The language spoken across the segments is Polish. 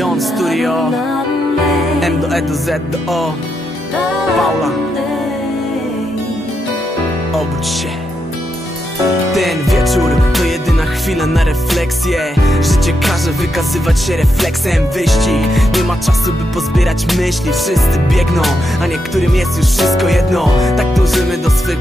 Don Studio. M do E do Z do O. Paula Obudź się. Ten wieczór to jedyna chwila na refleksję. Życie każe wykazywać się refleksem. Wyścig, nie ma czasu by pozbierać myśli. Wszyscy biegną, a niektórym jest już wszystko jedno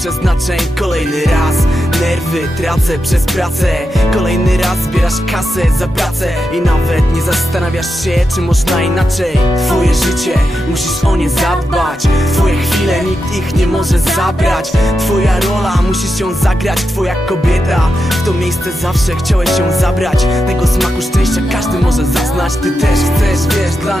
przeznaczeń. Kolejny raz nerwy tracę przez pracę. Kolejny raz zbierasz kasę za pracę. I nawet nie zastanawiasz się, czy można inaczej. Twoje życie, musisz o nie zadbać. Twoje chwile, nikt ich nie może zabrać. Twoja rola, musisz ją zagrać. Twoja kobieta, w to miejsce zawsze chciałeś ją zabrać. Tego smaku szczęścia każdy może zaznać. Ty też chcesz, wiesz, dla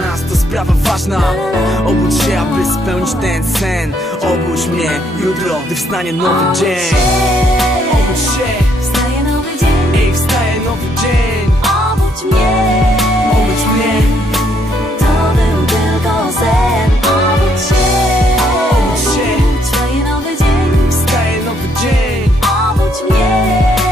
nas to sprawa ważna. Obudź się, aby spełnić ten sen. Obudź mnie jutro, gdy wstanie nowy dzień. Obudź się,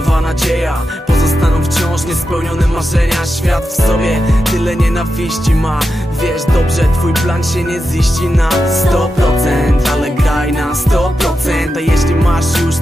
nowa nadzieja. Pozostaną wciąż niespełnione marzenia. Świat w sobie tyle nienawiści ma. Wiesz dobrze, twój plan się nie ziści na 100% Ale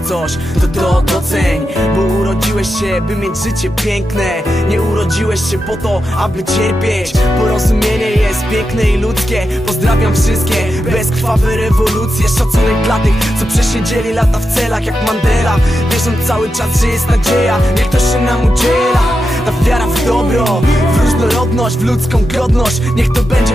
coś, to to doceń Bo urodziłeś się, by mieć życie piękne. Nie urodziłeś się po to, aby cierpieć Porozumienie jest piękne i ludzkie. Pozdrawiam wszystkie bezkrwawe rewolucje. Szacunek dla tych, co przesiedzieli lata w celach jak Mandela. Wierzą cały czas, że jest nadzieja. Niech to się nam udziela. Ta wiara w dobro, w różnorodność, w ludzką godność. Niech to będzie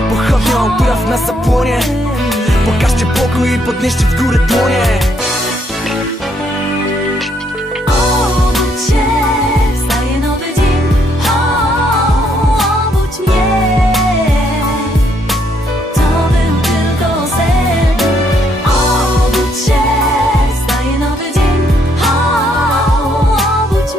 pochodnią, która w nas zapłonie. Pokażcie pokój i podnieście w górę dłonie